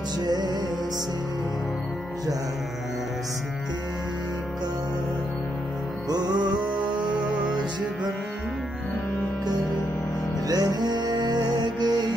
جیسے راستے کا بوجھ بن کر رہ گئی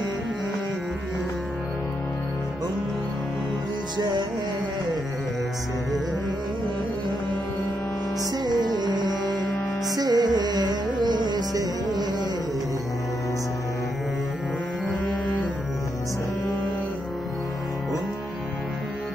عمر جیسے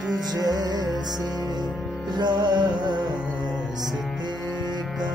جیسے راستے کا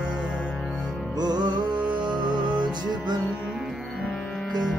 بوجھ بن کر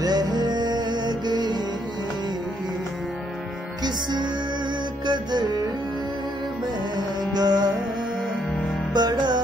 رہ گئی۔ کس قدر مہنگا بڑا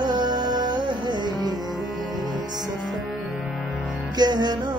ہے یہ سفر، کہنا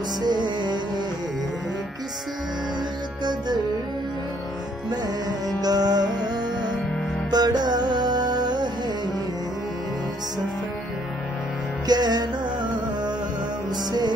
اسے سفر کہنا اسے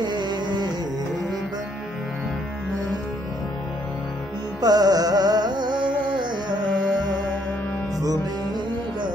پایا۔ وہ میرا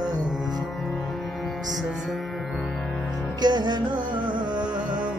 سفر کہنا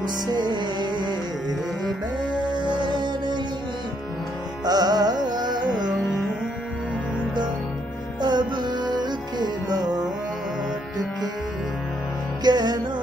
اسے میں نہیں آؤں گا۔ اب کے لوٹ کے کہنا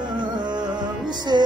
اسے۔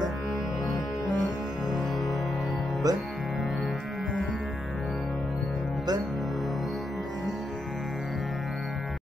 بن بن